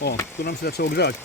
O, to nam się zaczęło grzać.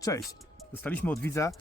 Cześć. Dostaliśmy od widza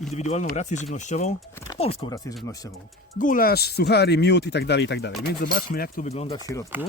indywidualną rację żywnościową, polską rację żywnościową. Gulasz, suchary, miód i tak dalej, i tak dalej. Więc zobaczmy jak to wygląda w środku.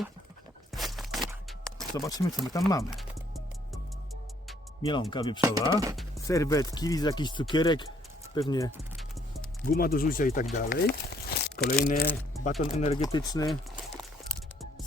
Zobaczymy co my tam mamy. Mielonka wieprzowa, serwetki, widzę jakiś cukierek, pewnie guma do rzucia i tak dalej. Kolejny baton energetyczny,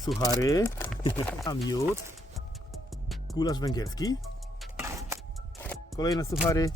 suchary, a miód, gulasz węgierski, kolejne suchary,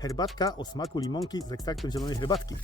herbatka o smaku limonki z ekstraktem zielonej herbatki.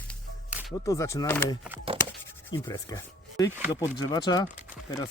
No to zaczynamy imprezkę. Tyk do podgrzewacza, teraz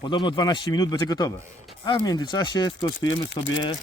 podobno 12 minut będzie gotowe. A w międzyczasie skosztujemy sobie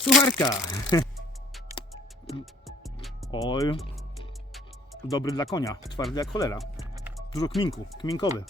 sucharka. Oj, dobry dla konia, twardy jak cholera. Dużo kminku, kminkowy.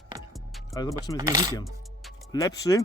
Ale zobaczymy z mięsikiem. Lepszy,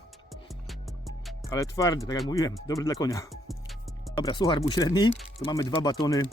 ale twardy, tak jak mówiłem, dobry dla konia. Dobra, suchar był średni. Tu mamy dwa batony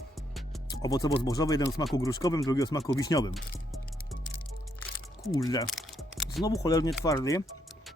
owocowo-zbożowe, jeden o smaku gruszkowym, drugi o smaku wiśniowym. Kurde, znowu cholernie twardy,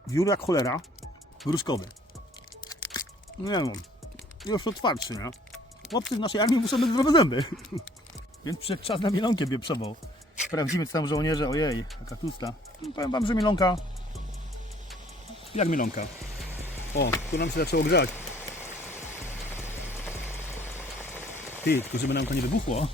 wiór jak cholera, gruszkowy. Nie wiem, już to twardszy, nie? Chłopcy w naszej armii muszą mieć zdrowe zęby. Więc przyszedł czas na mielonkę wieprzową. Sprawdzimy co tam żołnierze, ojej, jaka tłusta. No, Powiem wam, że mielonka... Jak mielonka? O, tu nam się zaczęło grzać. Ty, tylko żeby nam to nie wybuchło.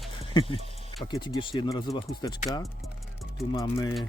Pakiecik jeszcze jednorazowa chusteczka. Tu mamy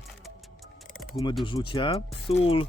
gumę do rzucia, sól,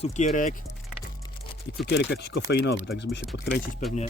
cukierek i cukierek jakiś kofeinowy, tak żeby się podkręcić pewnie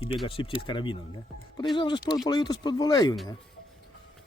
i biegać szybciej z karabiną, nie? Podejrzewam, że szpot w oleju to szpot w oleju, nie?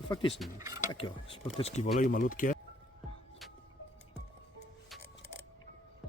No faktycznie, takie o, w oleju malutkie.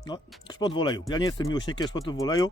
No, szpot w oleju. Ja nie jestem miłośnikiem szpotów w oleju,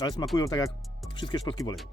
ale smakują tak jak wszystkie szpotki w oleju.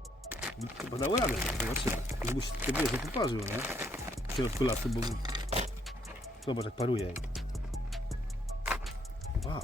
Chyba dało radę, zobaczymy. Żeby się tego nie poparzył, nie? W środku lasu, bo... Zobacz jak paruje. Wow.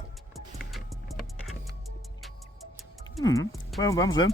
Mm, powiem wam, że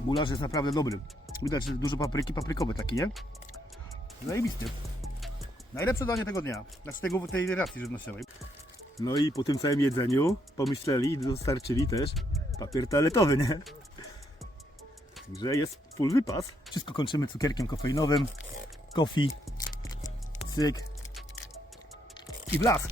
gulasz jest naprawdę dobry. Widać, że dużo papryki, paprykowy taki, nie? Zajebisty. Najlepsze danie tego dnia. Znaczy tego, tej racji żywnościowej. No i po tym całym jedzeniu pomyśleli i dostarczyli też papier toaletowy, nie? Także jest full wypas. Wszystko kończymy cukierkiem kofeinowym. Kofi. Cyk. I blask.